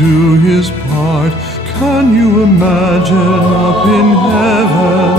do his part. Can you imagine up in heaven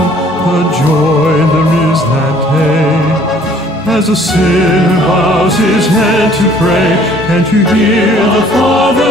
the joy there is that day? As a sinner bows his head to pray, can't you hear the Father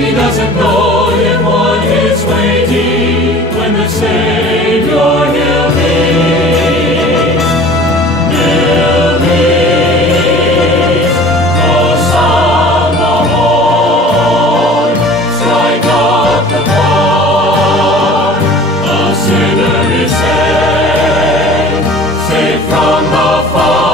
He doesn't know yet what is waiting when the Savior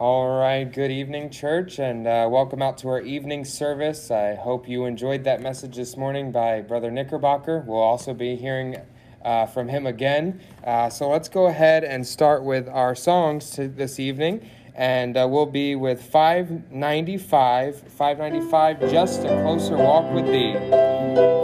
All right, good evening, church, and uh, welcome out to our evening service. I hope you enjoyed that message this morning by Brother Knickerbocker. We'll also be hearing uh, from him again. Uh, so let's go ahead and start with our songs to this evening, and uh, we'll be with 595, 595, Just a Closer Walk with Thee.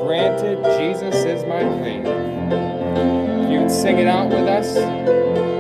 Granted, Jesus is my plea. You would sing it out with us.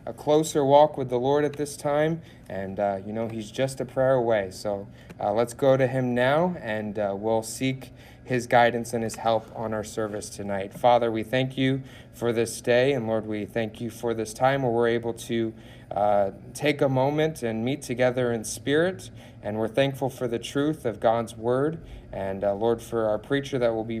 Closer walk with the Lord at this time. And, uh, you know, He's just a prayer away. So uh, let's go to Him now, and uh, we'll seek His guidance and His help on our service tonight. Father, we thank you for this day, and Lord, we thank you for this time where we're able to uh, take a moment and meet together in spirit. And we're thankful for the truth of God's word. And uh, Lord, for our preacher that will be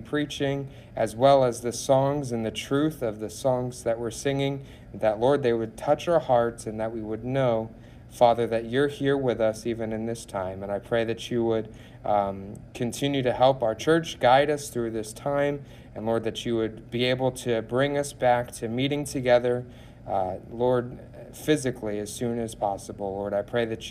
preaching, as well as the songs and the truth of the songs that we're singing, that, Lord, they would touch our hearts and that we would know, Father, that you're here with us even in this time. And I pray that you would um, continue to help our church, guide us through this time. And Lord, that you would be able to bring us back to meeting together, uh, Lord, physically as soon as possible. Lord, I pray that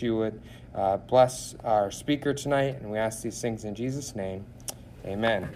you would uh, bless our speaker tonight, and we ask these things in Jesus' name. Amen.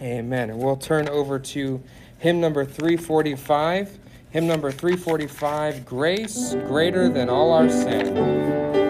Amen. And we'll turn over to hymn number 345. Hymn number 345 Grace Greater Than All Our Sin.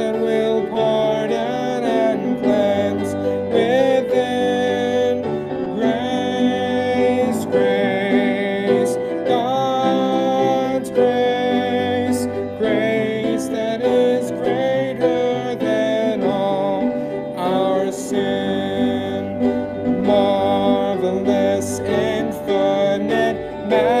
man.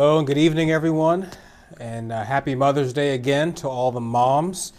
Hello and good evening, everyone, and uh, happy Mother's Day again to all the moms.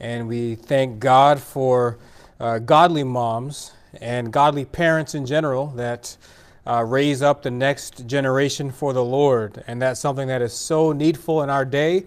And we thank God for uh, godly moms and godly parents in general that uh, raise up the next generation for the Lord. And that's something that is so needful in our day.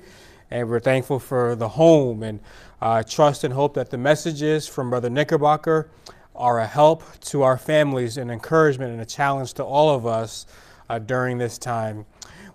And we're thankful for the home and uh, trust and hope that the messages from Brother Knickerbocker are a help to our families, an encouragement, and a challenge to all of us uh, during this time.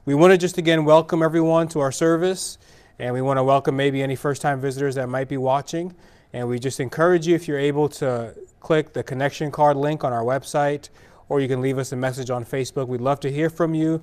We want to just again welcome everyone to our service, and we want to welcome maybe any first time visitors that might be watching. And we just encourage you, if you're able to click the connection card link on our website, or you can leave us a message on Facebook. We'd love to hear from you.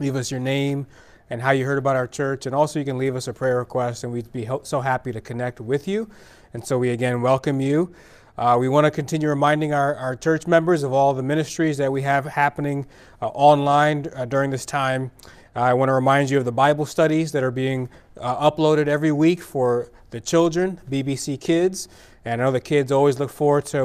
Leave us your name and how you heard about our church. And also, you can leave us a prayer request, and we'd be so happy to connect with you. And so, we again welcome you. Uh, we want to continue reminding our, our church members of all the ministries that we have happening uh, online uh, during this time. I want to remind you of the Bible studies that are being uh, uploaded every week for the children, BBC Kids. And I know the kids always look forward to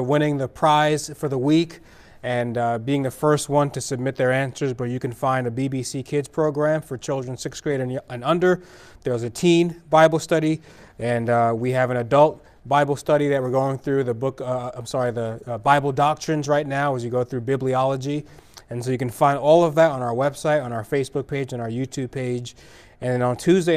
winning the prize for the week and uh, being the first one to submit their answers. But you can find a BBC Kids program for children sixth grade and, and under. There's a teen Bible study, and uh, we have an adult Bible study that we're going through the book, uh, I'm sorry, the uh, Bible doctrines right now as you go through bibliology. And so you can find all of that on our website, on our Facebook page, and our YouTube page. And on Tuesday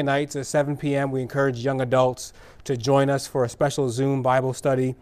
nights at 7 p.m., we encourage young adults to join us for a special Zoom Bible study.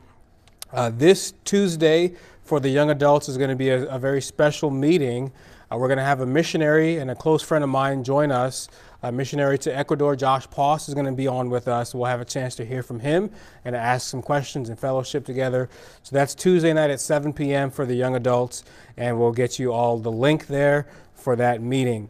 Uh, this Tuesday for the young adults is going to be a, a very special meeting. Uh, we're going to have a missionary and a close friend of mine join us. A missionary to Ecuador, Josh Poss, is going to be on with us. We'll have a chance to hear from him and ask some questions and fellowship together. So that's Tuesday night at 7 p.m. for the young adults, and we'll get you all the link there for that meeting.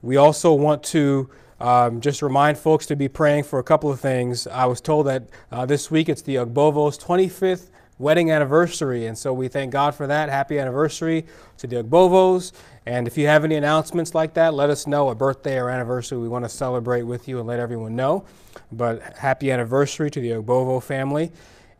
We also want to um, just remind folks to be praying for a couple of things. I was told that uh, this week it's the Ogbovo's 25th wedding anniversary, and so we thank God for that. Happy anniversary to the Ogbovos. And if you have any announcements like that, let us know a birthday or anniversary. We want to celebrate with you and let everyone know. But happy anniversary to the Ogbovo family.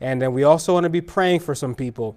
And then we also want to be praying for some people.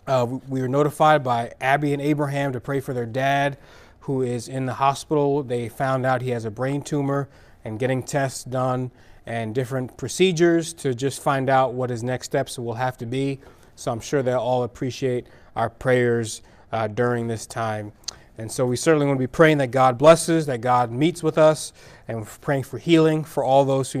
Uh, we were notified by Abby and Abraham to pray for their dad who is in the hospital. They found out he has a brain tumor and getting tests done and different procedures to just find out what his next steps will have to be. So I'm sure they'll all appreciate our prayers uh, during this time. And so we certainly want to be praying that God blesses, that God meets with us, and praying for healing for all those who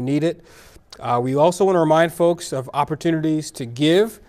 need it. Uh, we also want to remind folks of opportunities to give.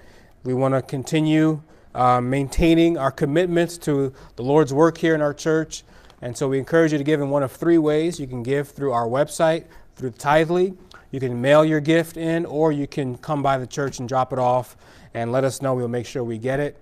We want to continue uh, maintaining our commitments to the Lord's work here in our church. And so we encourage you to give in one of three ways. You can give through our website, through Tithely. You can mail your gift in, or you can come by the church and drop it off and let us know. We'll make sure we get it.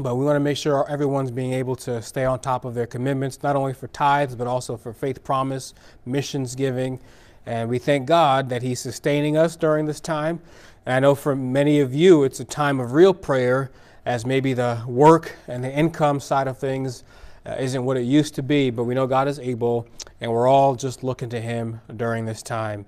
But we want to make sure everyone's being able to stay on top of their commitments, not only for tithes, but also for faith promise, missions giving. And we thank God that He's sustaining us during this time. And I know for many of you, it's a time of real prayer, as maybe the work and the income side of things uh, isn't what it used to be. But we know God is able, and we're all just looking to Him during this time.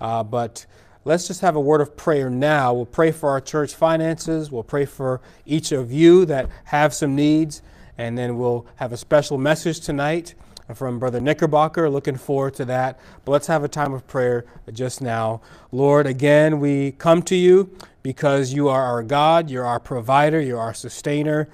Uh, but let's just have a word of prayer now. We'll pray for our church finances. We'll pray for each of you that have some needs. And then we'll have a special message tonight from Brother Knickerbocker. Looking forward to that. But let's have a time of prayer just now. Lord, again, we come to you because you are our God, you're our provider, you're our sustainer.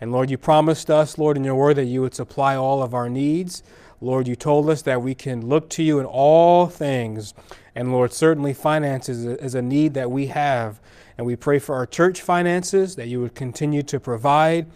And Lord, you promised us, Lord, in your word that you would supply all of our needs. Lord, you told us that we can look to you in all things and Lord, certainly finances is a need that we have. And we pray for our church finances that you would continue to provide.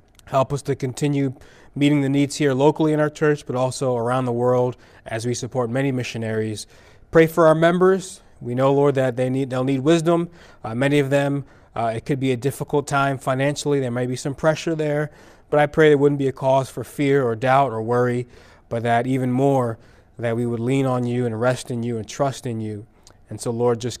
Help us to continue meeting the needs here locally in our church, but also around the world as we support many missionaries. Pray for our members. We know, Lord, that they need, they'll need wisdom. Uh, many of them, uh, it could be a difficult time financially. There may be some pressure there. But I pray there wouldn't be a cause for fear or doubt or worry, but that even more, that we would lean on you and rest in you and trust in you. And so, Lord, just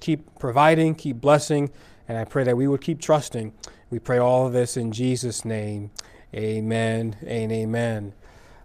keep providing, keep blessing, and I pray that we would keep trusting. We pray all of this in Jesus' name. Amen and amen.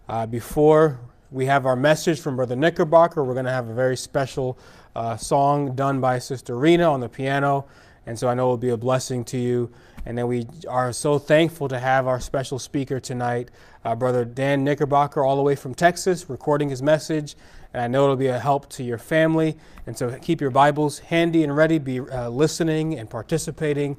Uh, before we have our message from Brother Knickerbocker, we're going to have a very special uh, song done by Sister Rena on the piano. And so I know it will be a blessing to you. And then we are so thankful to have our special speaker tonight, uh, Brother Dan Knickerbocker, all the way from Texas, recording his message. And I know it'll be a help to your family. And so keep your Bibles handy and ready, be uh, listening and participating,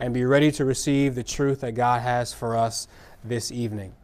and be ready to receive the truth that God has for us this evening.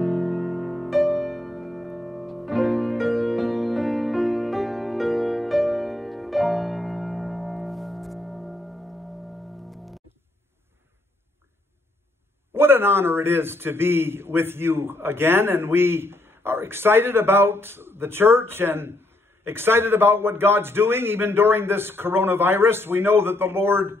It is to be with you again. And we are excited about the church and excited about what God's doing, even during this coronavirus. We know that the Lord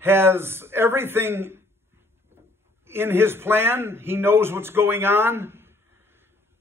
has everything in his plan. He knows what's going on.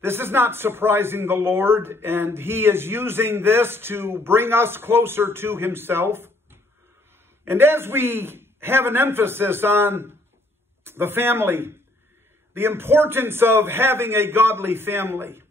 This is not surprising the Lord, and he is using this to bring us closer to himself. And as we have an emphasis on the family, the importance of having a godly family.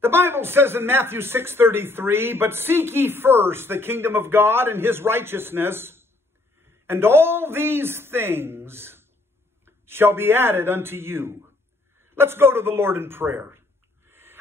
The Bible says in Matthew 6:33, "But seek ye first the kingdom of God and his righteousness, and all these things shall be added unto you." Let's go to the Lord in prayer.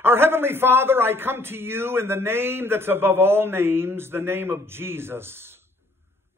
Our heavenly Father, I come to you in the name that's above all names, the name of Jesus,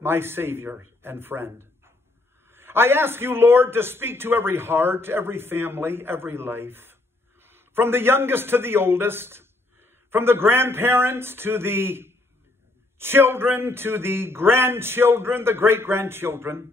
my Savior and friend. I ask you, Lord, to speak to every heart, every family, every life, from the youngest to the oldest, from the grandparents to the children, to the grandchildren, the great-grandchildren,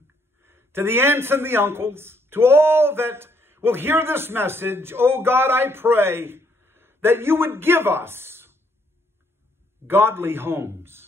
to the aunts and the uncles, to all that will hear this message. Oh God, I pray that you would give us godly homes.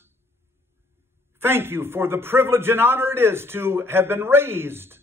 Thank you for the privilege and honor it is to have been raised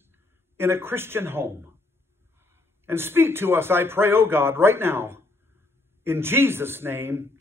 in a Christian home. And speak to us, I pray, O oh God, right now. In Jesus' name,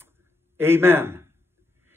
amen.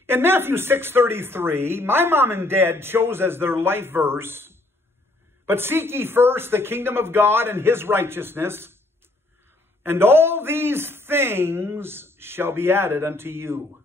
In Matthew 6.33, my mom and dad chose as their life verse, But seek ye first the kingdom of God and his righteousness, and all these things shall be added unto you.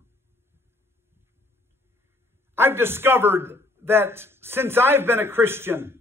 I've discovered that since I've been a Christian,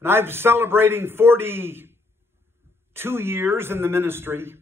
and I'm celebrating 42 years in the ministry,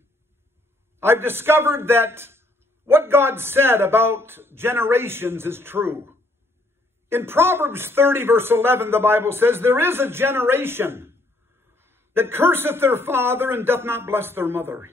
I've discovered that what God said about generations is true. In Proverbs 30, verse 11, the Bible says, There is a generation that curseth their father and doth not bless their mother.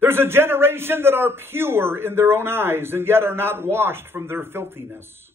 There's a generation that are pure in their own eyes and yet are not washed from their filthiness.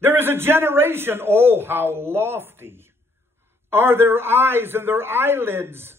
There is a generation, oh, how lofty are their eyes and their eyelids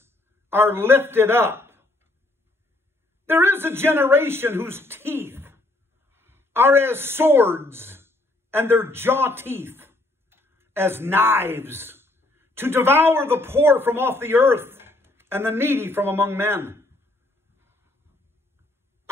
are lifted up. There is a generation whose teeth are as swords and their jaw teeth as knives to devour the poor from off the earth and the needy from among men.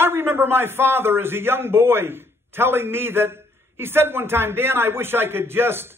I remember my father as a young boy telling me that he said one time, Dan, I wish I could just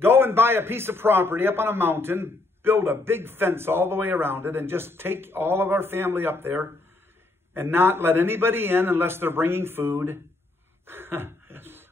go and buy a piece of property up on a mountain, build a big fence all the way around it, and just take all of our family up there and not let anybody in unless they're bringing food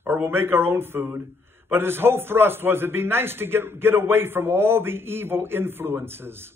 or we'll make our own food. But his whole thrust was it'd be nice to get, get away from all the evil influences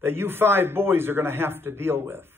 that you five boys are going to have to deal with.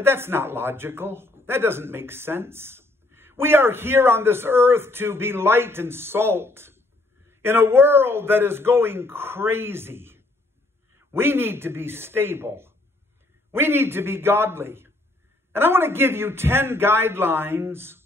But that's not logical. That doesn't make sense. We are here on this earth to be light and salt in a world that is going crazy. We need to be stable. We need to be godly. And I want to give you 10 guidelines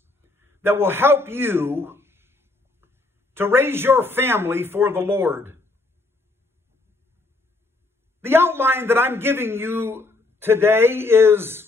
that will help you to raise your family for the Lord. The outline that I'm giving you today is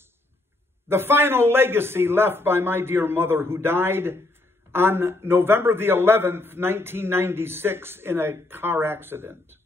the final legacy left by my dear mother who died on November the 11th, 1996 in a car accident.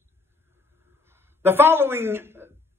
The following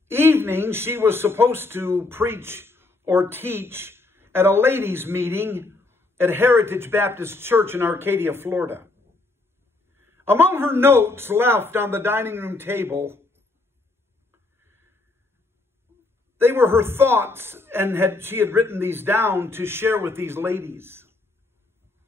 evening, she was supposed to preach or teach at a ladies' meeting at Heritage Baptist Church in Arcadia, Florida. Among her notes left on the dining room table They were her thoughts, and had she had written these down to share with these ladies.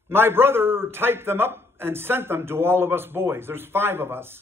My brother typed them up and sent them to all of us boys. There's five of us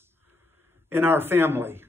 in our family.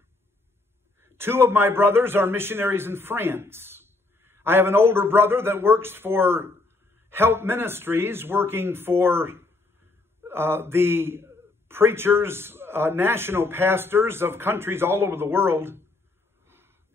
Two of my brothers are missionaries in France. I have an older brother that works for Help Ministries, working for uh, the preachers, uh, national pastors of countries all over the world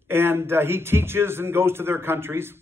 and uh, he teaches and goes to their countries.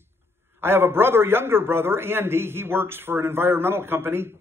I have a brother, younger brother, Andy. He works for an environmental company.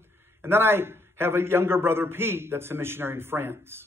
And then I have a younger brother, Pete, that's a missionary in France.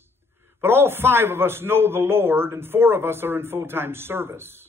But all five of us know the Lord, and four of us are in full-time service.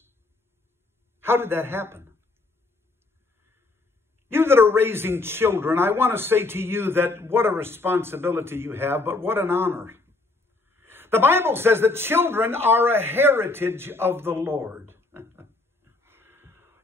How did that happen? You that are raising children, I want to say to you that what a responsibility you have, but what an honor. The Bible says that children are a heritage of the Lord.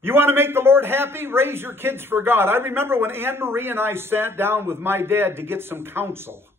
you want to make the Lord happy? Raise your kids for God. I remember when Anne Marie and I sat down with my dad to get some counsel,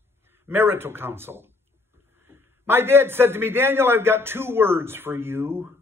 marital counsel. My dad said to me, Daniel, I've got two words for you.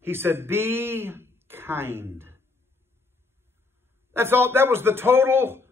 He said, be kind. That's all. That was the total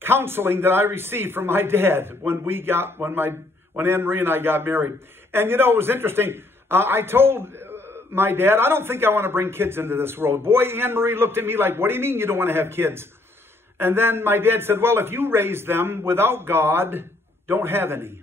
counseling that I received from my dad when we got, when my, when Anne Marie and I got married. And you know, it was interesting. Uh, I told uh, my dad, I don't think I want to bring kids into this world. Boy, Anne Marie looked at me like, what do you mean you don't want to have kids? And then my dad said, well, if you raise them without God, don't have any.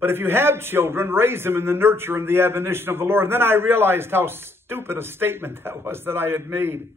But if you have children, raise them in the nurture and the admonition of the Lord. And then I realized how stupid a statement that was that I had made.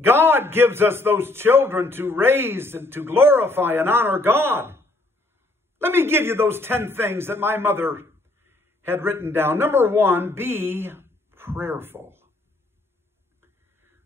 God gives us those children to raise and to glorify and honor God. Let me give you those 10 things that my mother had written down. Number one, be prayerful.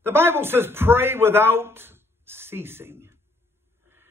The Bible says, pray without ceasing.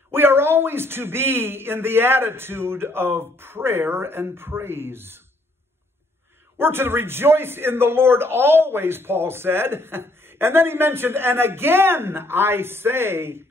We are always to be in the attitude of prayer and praise. We're to rejoice in the Lord always, Paul said. And then he mentioned, and again I say,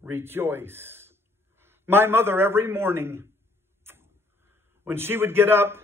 rejoice. My mother, every morning, when she would get up,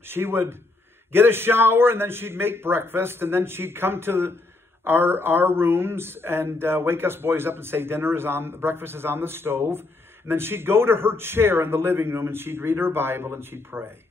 she would get a shower and then she'd make breakfast and then she'd come to our, our rooms and uh, wake us boys up and say dinner is on, breakfast is on the stove. And then she'd go to her chair in the living room and she'd read her Bible and she'd pray.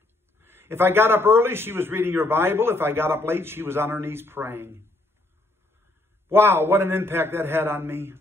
If I got up early, she was reading her Bible. If I got up late, she was on her knees praying. Wow, what an impact that had on me.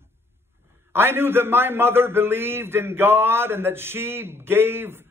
I knew that my mother believed in God and that she gave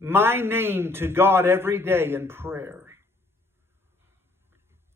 my name to God every day in prayer.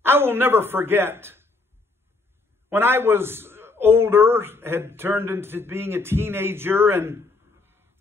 I will never forget when I was older, had turned into being a teenager, and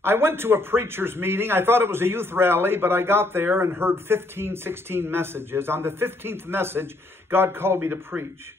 I went to a preacher's meeting. I thought it was a youth rally, but I got there and heard 15, 16 messages. On the 15th message, God called me to preach.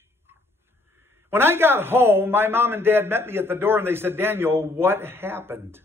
When I got home, my mom and dad met me at the door and they said, Daniel, what happened?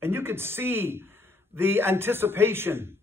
And you could see the anticipation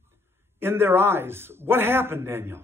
in their eyes. What happened, Daniel?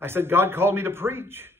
I said, God called me to preach.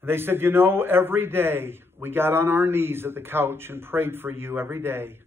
And they said, you know, every day we got on our knees at the couch and prayed for you every day.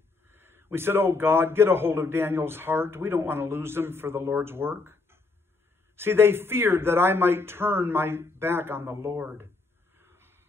We said, oh God, get a hold of Daniel's heart. We don't want to lose him for the Lord's work. See, they feared that I might turn my back on the Lord.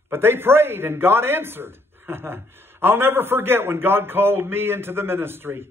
But they prayed and God answered. I'll never forget when God called me into the ministry.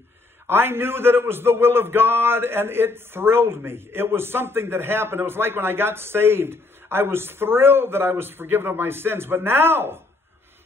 I knew that it was the will of God and it thrilled me. It was something that happened. It was like when I got saved. I was thrilled that I was forgiven of my sins. But now,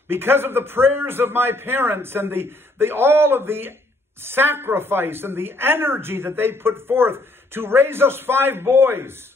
because of the prayers of my parents and the, the all of the sacrifice and the energy that they put forth to raise us five boys.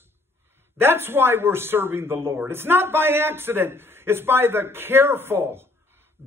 That's why we're serving the Lord. It's not by accident. It's by the careful,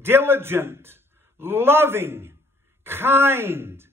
diligent, loving, kind,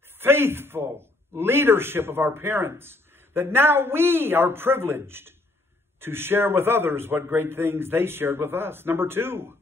faithful leadership of our parents that now we are privileged to share with others what great things they shared with us. Number two,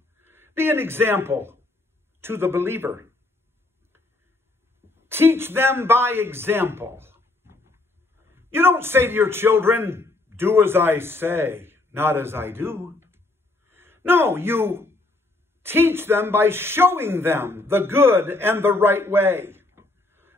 be an example to the believer. Teach them by example. You don't say to your children, do as I say, not as I do. No, you teach them by showing them the good and the right way.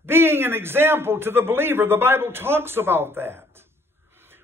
Being an example to the believer, the Bible talks about that.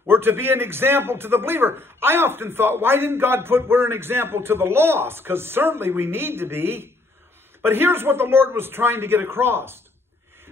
We're to be an example to the believer. I often thought, why didn't God put we're an example to the lost? Because certainly we need to be. But here's what the Lord was trying to get across.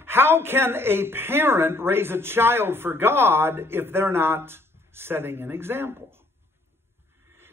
How can a parent raise a child for God if they're not setting an example?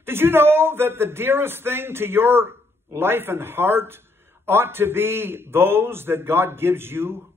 Did you know that the dearest thing to your life and heart ought to be those that God gives you?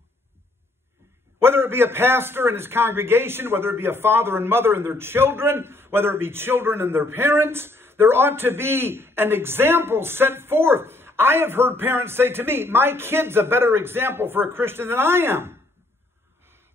Whether it be a pastor and his congregation, whether it be a father and mother and their children, whether it be children and their parents, there ought to be an example set forth. I have heard parents say to me, my kid's a better example for a Christian than I am.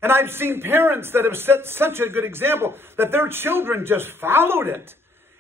And I've seen parents that have set such a good example that their children just followed it.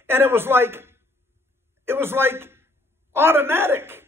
And it was like, it was like automatic.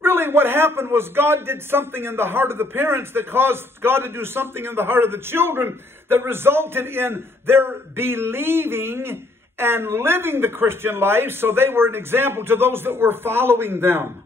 Really what happened was God did something in the heart of the parents that caused God to do something in the heart of the children that resulted in their believing and living the Christian life so they were an example to those that were following them.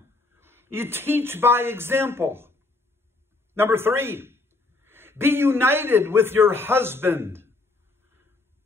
You teach by example. Number three, be united with your husband.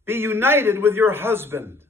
Be united with your husband.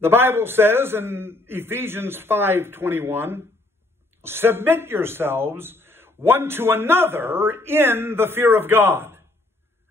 The Bible says in Ephesians 5.21, submit yourselves one to another in the fear of God.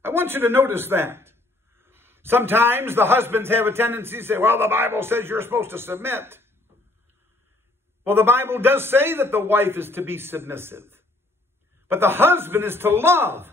I want you to notice that. Sometimes the husbands have a tendency to say, well, the Bible says you're supposed to submit. Well, the Bible does say that the wife is to be submissive. But the husband is to love.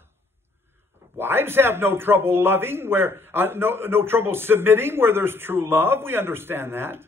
Wives have no trouble loving, where uh, no, no trouble submitting where there's true love. We understand that.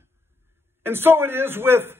And so it is with,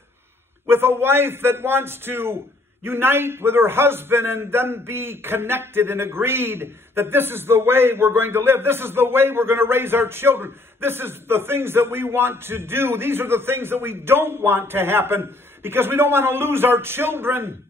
with a wife that wants to unite with her husband and then be connected and agreed that this is the way we're going to live. This is the way we're going to raise our children. This is the things that we want to do. These are the things that we don't want to happen because we don't want to lose our children.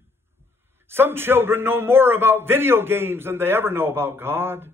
Some children know more about video games than they ever know about God.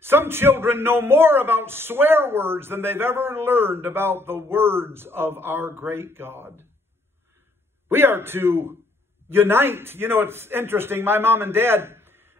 Some children know more about swear words than they've ever learned about the words of our great God. We are to unite. You know, it's interesting. My mom and dad,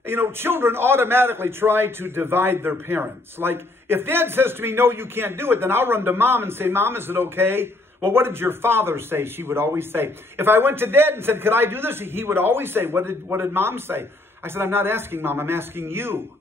you know, children automatically try to divide their parents. Like, if dad says to me, no, you can't do it, then I'll run to mom and say, mom, is it okay? Well, what did your father say? She would always say. If I went to dad and said, could I do this? He would always say, what did, what did mom say? I said, I'm not asking mom, I'm asking you.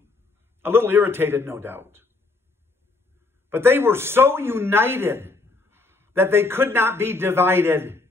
A little irritated, no doubt. But they were so united that they could not be divided.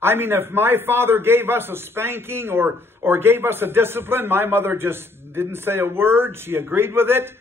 I mean, if my father gave us a spanking or, or gave us a discipline, my mother just didn't say a word. She agreed with it.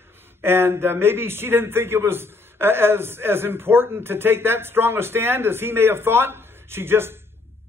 And uh, maybe she didn't think it was as, as important to take that strong a stand as he may have thought. She just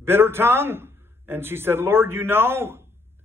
bit her tongue and she said, Lord, you know,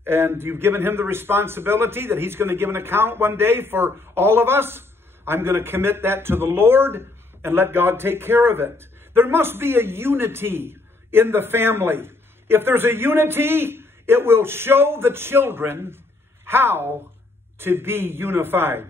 and you've given him the responsibility that he's going to give an account one day for all of us. I'm going to commit that to the Lord and let God take care of it. There must be a unity in the family. If there's a unity, it will show the children how to be unified.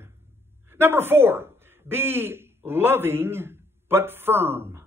Number four, be loving but firm.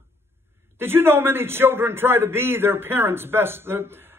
Did you know many children try to be their parents' best,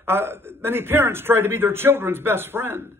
uh, many parents try to be their children's best friend?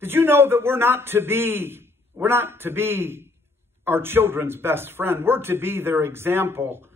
Did you know that we're not to be, we're not to be our children's best friend. We're to be their example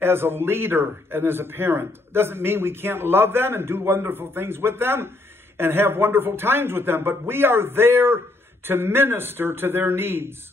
as a leader and as a parent. Doesn't mean we can't love them and do wonderful things with them and have wonderful times with them, but we are there to minister to their needs.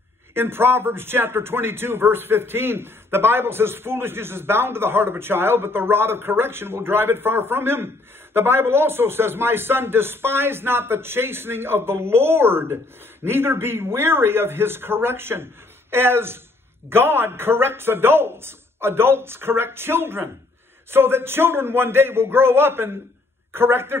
In Proverbs chapter 22, verse 15, the Bible says, Foolishness is bound to the heart of a child, but the rod of correction will drive it far from him. The Bible also says, My son, despise not the chastening of the Lord, neither be weary of his correction. As God corrects adults, adults correct children so that children one day will grow up and correct their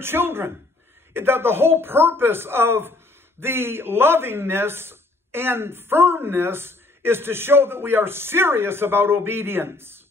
children. That the whole purpose of the lovingness and firmness is to show that we are serious about obedience.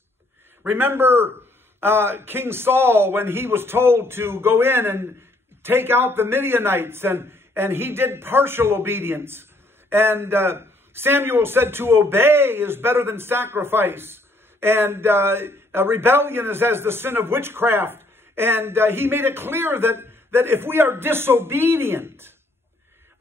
Remember uh, King Saul when he was told to go in and take out the Midianites and, and he did partial obedience. And uh, Samuel said to obey is better than sacrifice and uh, rebellion is as the sin of witchcraft. And uh, he made it clear that, that if we are disobedient,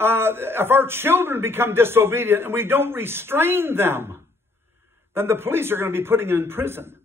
uh, if our children become disobedient and we don't restrain them, then the police are going to be putting them in prison.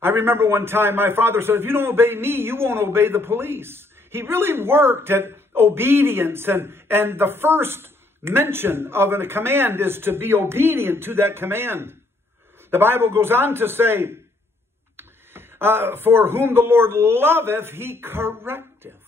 I remember one time my father said, if you don't obey me, you won't obey the police. He really worked at obedience and, and the first mention of a command is to be obedient to that command. The Bible goes on to say, uh, for whom the Lord loveth, he correcteth.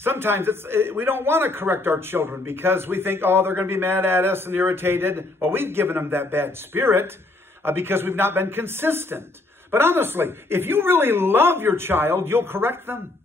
Sometimes it's eh, we don't want to correct our children because we think, oh, they're going to be mad at us and irritated. Well, we've given them that bad spirit uh, because we've not been consistent. But honestly, if you really love your child, you'll correct them.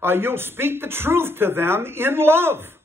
Uh, you'll speak the truth to them in love.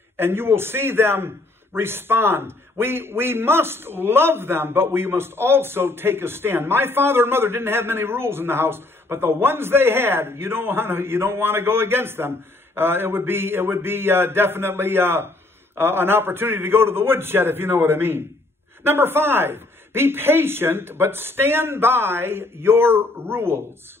And you will see them respond. We, we must love them, but we must also take a stand. My father and mother didn't have many rules in the house, but the ones they had, you don't want to, you don't want to go against them. Uh, it would be, it would be uh, definitely uh, uh, an opportunity to go to the woodshed, if you know what I mean. Number five, be patient, but stand by your rules.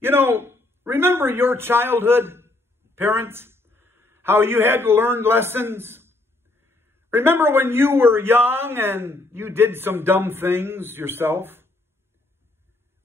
You know, remember your childhood, parents, how you had to learn lessons, Remember when you were young and you did some dumb things yourself?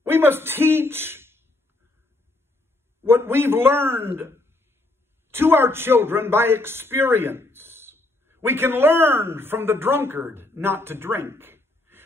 We must teach what we've learned to our children by experience. We can learn from the drunkard not to drink.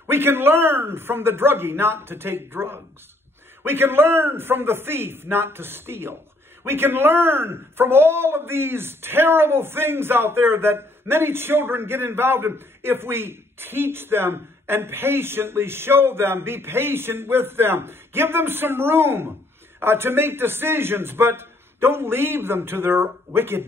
We can learn from the druggie not to take drugs. We can learn from the thief not to steal. We can learn from all of these terrible things out there that many children get involved in if we teach them and patiently show them, be patient with them. Give them some room uh, to make decisions, but don't leave them to their wicked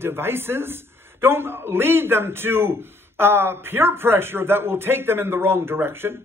devices. Don't lead them to uh, peer pressure that will take them in the wrong direction.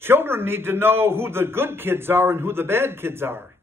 Children need to know who the good kids are and who the bad kids are.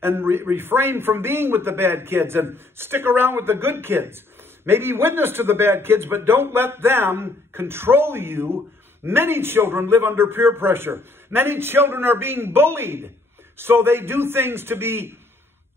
And re refrain from being with the bad kids and stick around with the good kids. Maybe witness to the bad kids, but don't let them control you. Many children live under peer pressure. Many children are being bullied. So they do things to be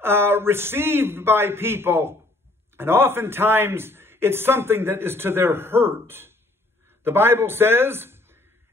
uh, received by people. And oftentimes it's something that is to their hurt. The Bible says,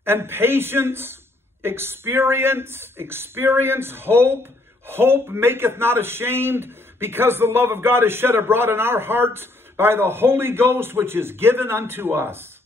and patience, experience, experience, hope. Hope maketh not ashamed, because the love of God is shed abroad in our hearts by the Holy Ghost, which is given unto us.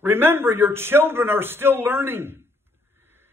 Remember, your children are still learning.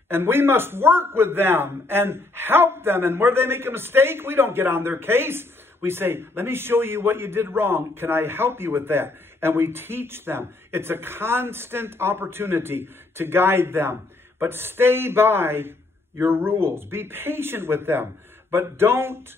And we must work with them and help them. And where they make a mistake, we don't get on their case. We say, let me show you what you did wrong. Can I help you with that? And we teach them. It's a constant opportunity to guide them. But stay by your rules. Be patient with them. But don't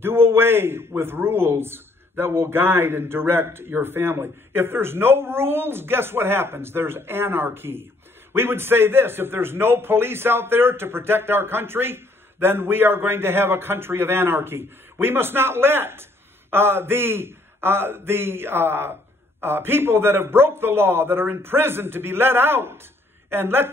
do away with rules that will guide and direct your family. If there's no rules, guess what happens? There's anarchy. We would say this, if there's no police out there to protect our country, then we are going to have a country of anarchy. We must not let uh, the, uh, the uh, uh, people that have broke the law, that are in prison, to be let out and let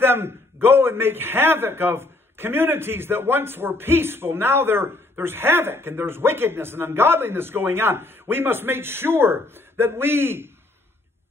them go and make havoc of communities that once were peaceful. Now there's havoc and there's wickedness and ungodliness going on. We must make sure that we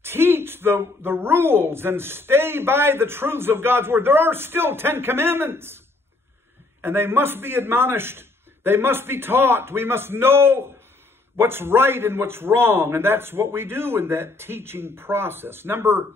teach the, the rules and stay by the truths of God's word. There are still Ten Commandments and they must be admonished. They must be taught. We must know what's right and what's wrong. And that's what we do in that teaching process. Number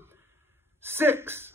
six,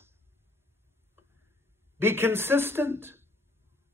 be consistent.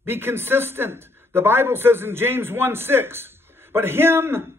Be consistent. The Bible says in James 1, 6, but him,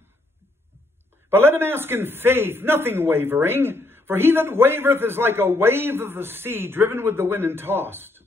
but let him ask in faith, nothing wavering, for he that wavereth is like a wave of the sea, driven with the wind and tossed.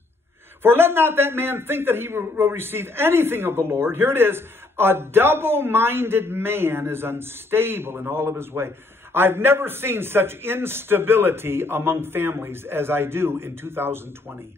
For let not that man think that he will receive anything of the Lord. Here it is. A double-minded man is unstable in all of his way. I've never seen such instability among families as I do in 2020.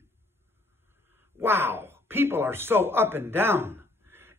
Wow, people are so up and down,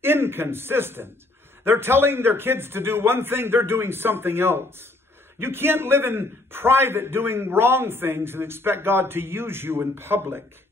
inconsistent. They're telling their kids to do one thing, they're doing something else. You can't live in private doing wrong things and expect God to use you in public.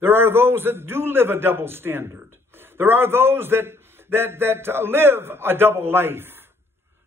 There are those that do live a double standard. There are those that, that, that uh, live a double life.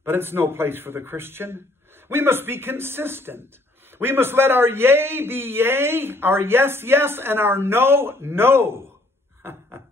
But it's no place for the Christian. We must be consistent. We must let our yea be yea, our yes, yes, and our no, no.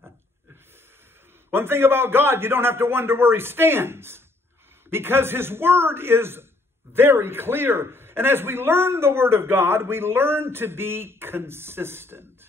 One thing about God, you don't have to wonder where he stands because his word is very clear. And as we learn the word of God, we learn to be consistent.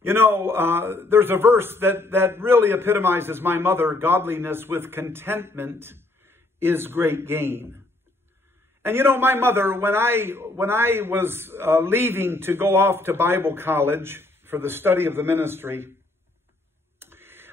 You know, uh, there's a verse that, that really epitomizes my mother, godliness with contentment is great gain. And you know, my mother, when I, when I was uh, leaving to go off to Bible college for the study of the ministry,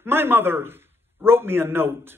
my mother wrote me a note.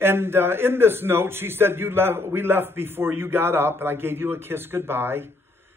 And uh, in this note, she said, "You left. we left before you got up, and I gave you a kiss goodbye.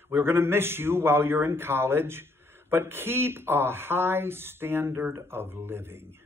We're going to miss you while you're in college but keep a high standard of living.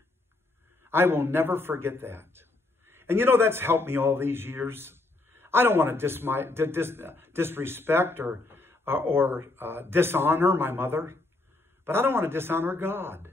I will never forget that. And you know, that's helped me all these years. I don't want to dis dis disrespect or, uh, or uh, dishonor my mother, but I don't want to dishonor God.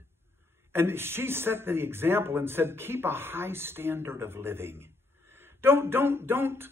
And she set the example and said, keep a high standard of living. Don't, don't, don't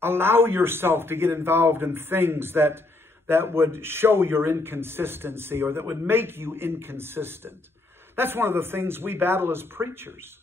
allow yourself to get involved in things that that would show your inconsistency or that would make you inconsistent. That's one of the things we battle as preachers.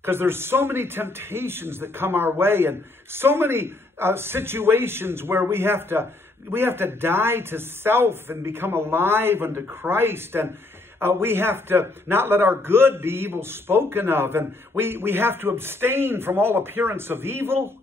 Because there's so many temptations that come our way and so many uh, situations where we have to we have to die to self and become alive unto Christ and uh, we have to not let our good be evil spoken of and we, we have to abstain from all appearance of evil.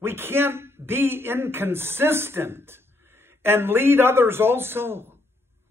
We can't be inconsistent and lead others also.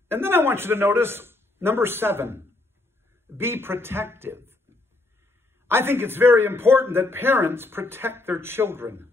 And then I want you to notice number seven, be protective. I think it's very important that parents protect their children.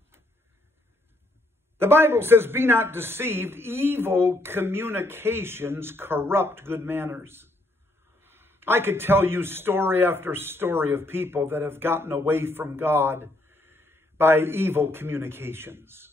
The Bible says, Be not deceived, evil communications corrupt good manners. I could tell you story after story of people that have gotten away from God by evil communications.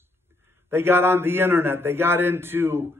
They got on the internet, they got into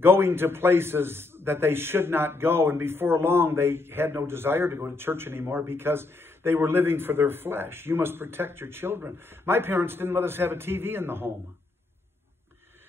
going to places that they should not go, and before long they had no desire to go to church anymore because they were living for their flesh. You must protect your children. My parents didn't let us have a TV in the home.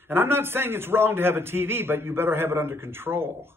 And I'm not saying it's wrong to have a TV, but you better have it under control.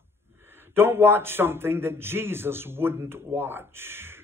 Don't watch something that Jesus wouldn't watch.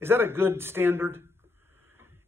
Is that a good standard?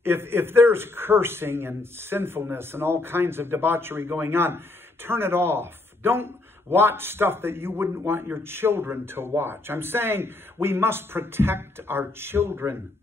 If, if there's cursing and sinfulness and all kinds of debauchery going on, turn it off. Don't watch stuff that you wouldn't want your children to watch. I'm saying we must protect our children.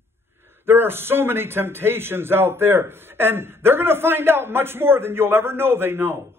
There are so many temptations out there, and they're going to find out much more than you'll ever know they know.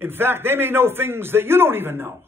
In fact, they may know things that you don't even know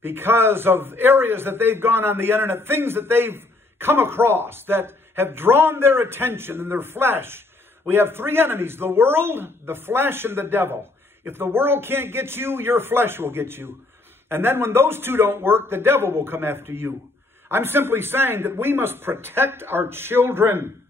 because of areas that they've gone on the internet, things that they've come across that have drawn their attention and their flesh. We have three enemies, the world, the flesh, and the devil. If the world can't get you, your flesh will get you. And then when those two don't work, the devil will come after you. I'm simply saying that we must protect our children.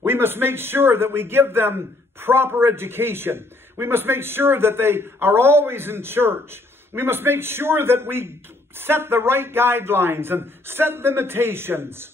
We must make sure that we give them proper education. We must make sure that they are always in church. We must make sure that we set the right guidelines and set limitations.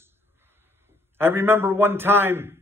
I remember one time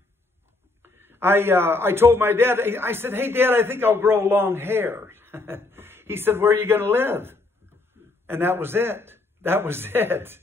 I, uh, I told my dad, I said, hey, Dad, I think I'll grow long hair. he said, where are you going to live? And that was it. That was it.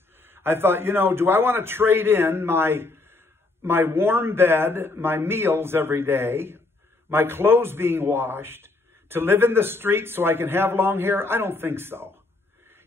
I thought, you know, do I want to trade in my, my warm bed, my meals every day, my clothes being washed, to live in the street so I can have long hair? I don't think so.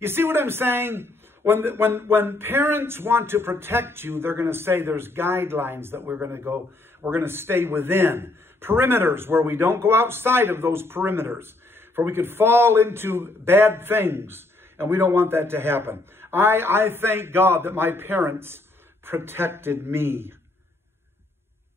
You see what I'm saying? When, when, when parents want to protect you, they're going to say there's guidelines that we're going to go, we're going to stay within. Perimeters where we don't go outside of those perimeters. For we could fall into bad things, and we don't want that to happen. I, I thank God that my parents protected me.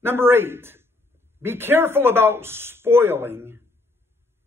Number eight, be careful about spoiling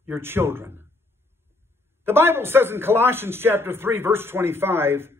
your children. The Bible says in Colossians chapter 3, verse 25,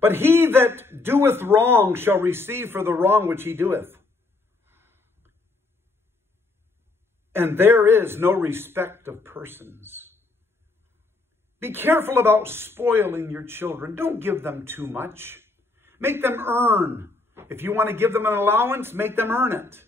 But he that doeth wrong shall receive for the wrong which he doeth. And there is no respect of persons. Be careful about spoiling your children. Don't give them too much. Make them earn. If you want to give them an allowance, make them earn it.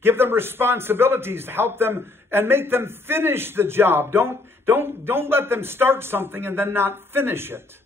Give them responsibilities, help them and make them finish the job. Don't, don't, don't let them start something and then not finish it.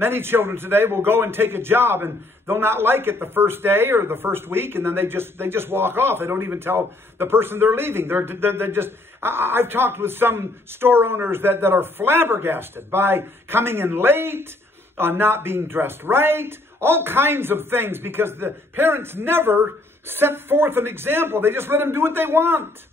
Many children today will go and take a job and they'll not like it the first day or the first week and then they just they just walk off. They don't even tell the person they're leaving. They're, they're, they're just, I, have talked with some store owners that, that are flabbergasted by coming in late, uh, not being dressed right, all kinds of things because the parents never set forth an example. They just let them do what they want.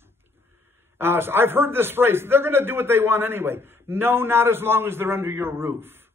Uh, so I've heard this phrase, they're going to do what they want anyway. No, not as long as they're under your roof.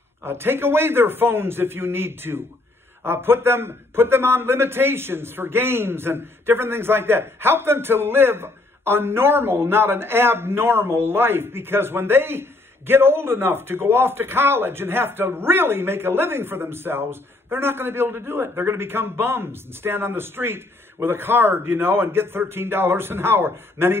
Uh, take away their phones if you need to. Uh, put them put them on limitations for games and different things like that. Help them to live a normal, not an abnormal life. Because when they get old enough to go off to college and have to really make a living for themselves, they're not going to be able to do it. They're going to become bums and stand on the street with a card, you know, and get $13 an hour. Many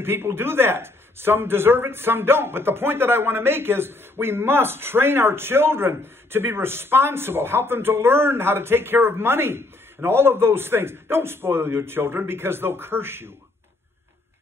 people do that. Some deserve it, some don't. But the point that I want to make is we must train our children to be responsible, help them to learn how to take care of money and all of those things. Don't spoil your children because they'll curse you.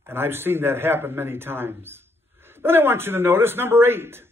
And I've seen that happen many times. Then I want you to notice number eight.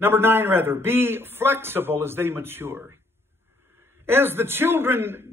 Number nine, rather, be flexible as they mature. As the children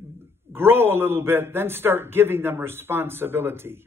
grow a little bit, then start giving them responsibility.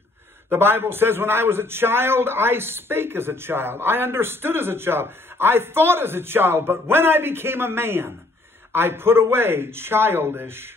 The Bible says, when I was a child, I spake as a child. I understood as a child. I thought as a child. But when I became a man, I put away childish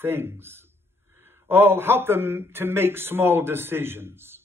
things. Oh, help them to make small decisions.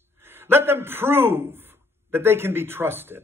Let them prove that they can be trusted.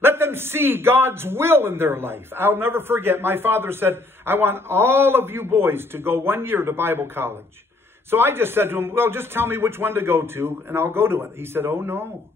Let them see God's will in their life. I'll never forget, my father said, I want all of you boys to go one year to Bible college. So I just said to him, well, just tell me which one to go to and I'll go to it. He said, oh no.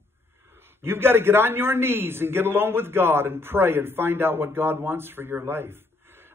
You've got to get on your knees and get alone with God and pray and find out what God wants for your life.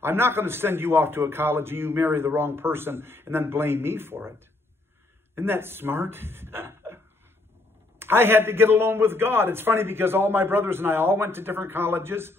I'm not going to send you off to a college and you marry the wrong person and then blame me for it. Isn't that smart? I had to get alone with God. It's funny because all my brothers and I all went to different colleges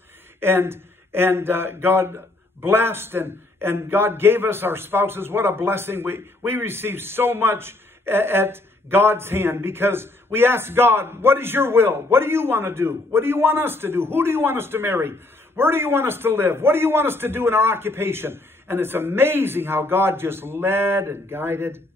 and and uh, God blessed and and God gave us our spouses. What a blessing. We we received so much at, at God's hand because we asked God, what is your will? What do you want to do? What do you want us to do? Who do you want us to marry? Where do you want us to live? What do you want us to do in our occupation? And it's amazing how God just led and guided.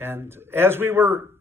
And as we were,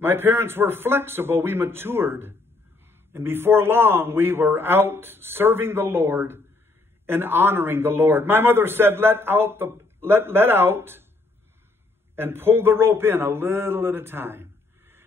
my parents were flexible, we matured. And before long, we were out serving the Lord and honoring the Lord. My mother said, let out the, let, let out and pull the rope in a little at a time.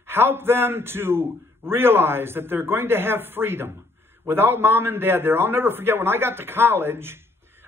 Help them to realize that they're going to have freedom without mom and dad there. I'll never forget when I got to college,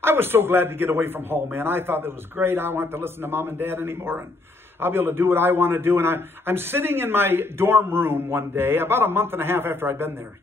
I was so glad to get away from home, man. I thought it was great. I don't have to listen to mom and dad anymore. And I'll be able to do what I want to do. And I, I'm sitting in my dorm room one day, about a month and a half after I'd been there.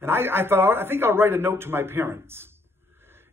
And I, I thought, I think I'll write a note to my parents.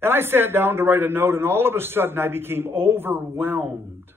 And I sat down to write a note, and all of a sudden I became overwhelmed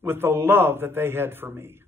with the love that they had for me.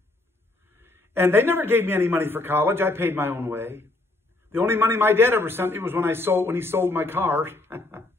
And they never gave me any money for college. I paid my own way. The only money my dad ever sent me was when I sold when he sold my car.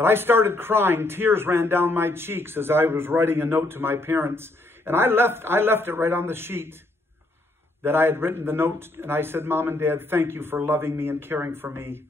but I started crying. Tears ran down my cheeks as I was writing a note to my parents. And I left I left it right on the sheet that I had written the note. And I said, Mom and Dad, thank you for loving me and caring for me.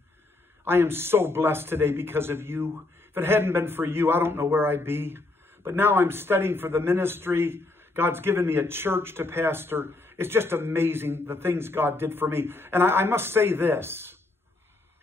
I am so blessed today because of you. If it hadn't been for you, I don't know where I'd be. But now I'm studying for the ministry. God's given me a church to pastor. It's just amazing the things God did for me. And I, I must say this,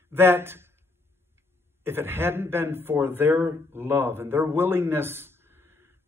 that if it hadn't been for their love and their willingness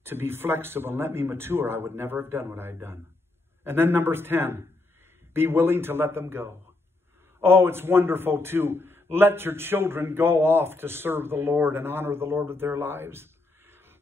to be flexible and let me mature, I would never have done what I had done. And then numbers 10, be willing to let them go. Oh, it's wonderful to let your children go off to serve the Lord and honor the Lord with their lives.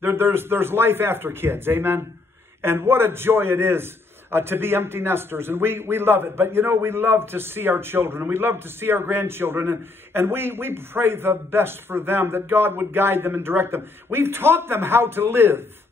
There, there's, there's life after kids, amen? And what a joy it is uh, to be empty nesters. And we, we love it. But, you know, we love to see our children and we love to see our grandchildren. And, and we, we pray the best for them, that God would guide them and direct them. We've taught them how to live.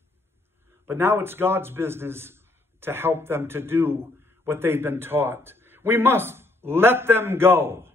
But now it's God's business to help them to do what they've been taught. We must let them go.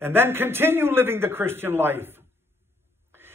And then continue living the Christian life.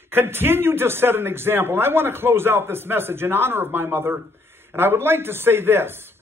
Continue to set an example. And I want to close out this message in honor of my mother. And I would like to say this.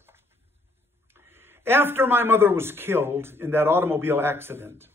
After my mother was killed in that automobile accident,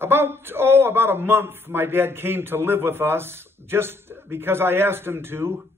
about, oh, about a month, my dad came to live with us just because I asked him to.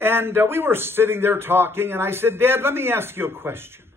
And uh, we were sitting there talking, and I said, Dad, let me ask you a question.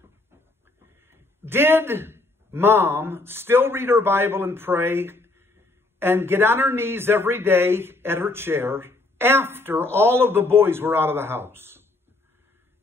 Did mom still read her Bible and pray and get on her knees every day at her chair after all of the boys were out of the house?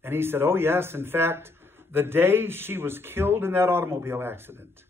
And he said, oh, yes. In fact, the day she was killed in that automobile accident,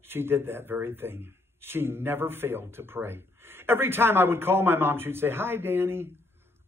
she did that very thing. She never failed to pray. Every time I would call my mom, she'd say, hi, Danny.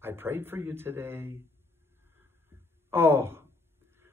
I prayed for you today. Oh,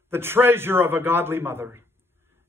the treasure of a godly mother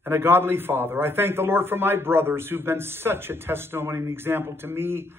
and a godly father. I thank the Lord for my brothers who've been such a testimony and example to me,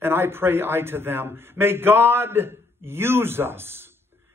and I pray I to them. May God use us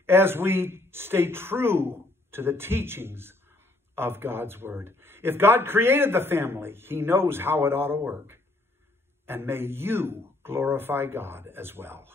as we stay true to the teachings of God's word. If God created the family, he knows how it ought to work. And may you glorify God as well.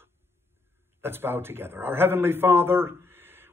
Let's bow together. Our Heavenly Father,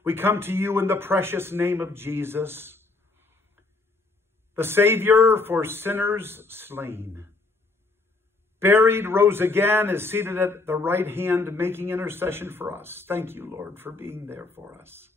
we come to you in the precious name of Jesus the Savior for sinners slain. Buried, rose again, is seated at the right hand, making intercession for us. Thank you, Lord, for being there for us.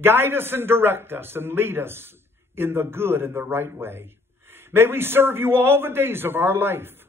Guide us and direct us and lead us in the good and the right way. May we serve you all the days of our life.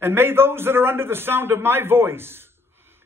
And may those that are under the sound of my voice,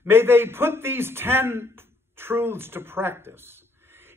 may they put these 10 truths to practice.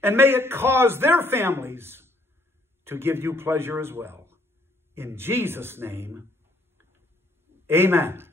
And may it cause their families to give you pleasure as well. In Jesus' name, amen.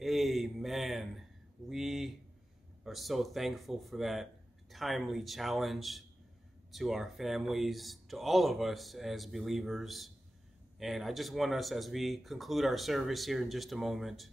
Amen. We are so thankful for that timely challenge to our families, to all of us as believers. And I just want us, as we conclude our service here in just a moment,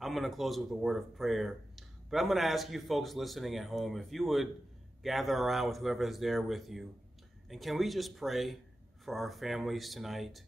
I'm going to close with a word of prayer. But I'm going to ask you folks listening at home if you would gather around with whoever is there with you. And can we just pray for our families tonight?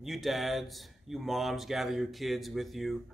You dads, you moms, gather your kids with you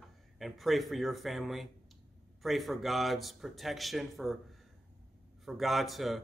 and pray for your family. Pray for God's protection, for, for God to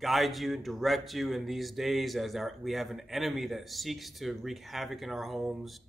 guide you and direct you in these days as our, we have an enemy that seeks to wreak havoc in our homes.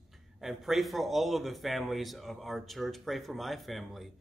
And pray for all of the families of our church. Pray for my family.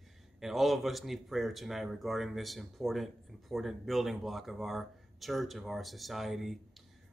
And all of us need prayer tonight regarding this important, important building block of our church, of our society.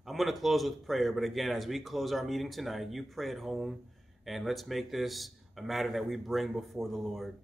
I'm going to close with prayer, but again, as we close our meeting tonight, you pray at home and let's make this a matter that we bring before the Lord.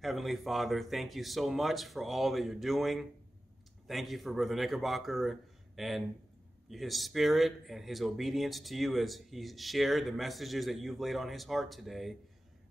Heavenly Father, thank you so much for all that you're doing. Thank you for Brother Knickerbocker and his spirit and his obedience to you as he shared the messages that you've laid on his heart today.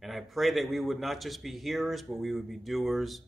And I pray that we would not just be hearers, but we would be doers.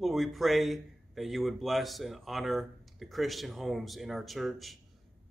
Lord, we pray that you would bless and honor the Christian homes in our church.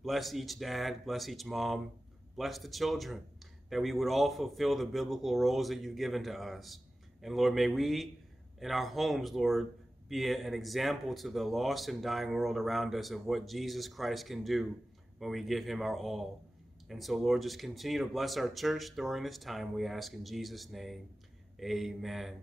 Bless each dad, bless each mom, bless the children that we would all fulfill the biblical roles that you've given to us. And Lord, may we in our homes, Lord, be an example to the lost and dying world around us of what Jesus Christ can do when we give him our all. And so, Lord, just continue to bless our church during this time, we ask in Jesus' name. Amen.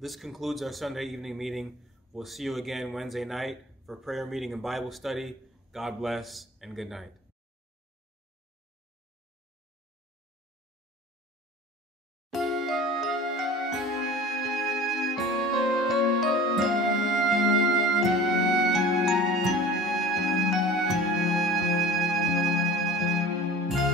This concludes our Sunday evening meeting. We'll see you again Wednesday night for prayer meeting and Bible study. God bless and good night.